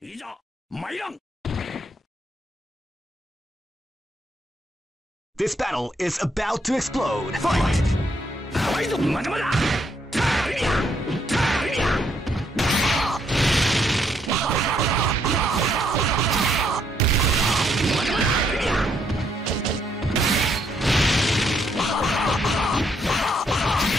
いざ参らん This battle is about to explode. Fight! 怖いぞまだまだ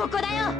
ここだよ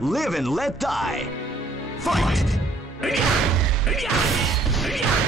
Live and let die. Fight!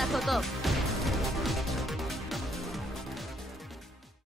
なことを。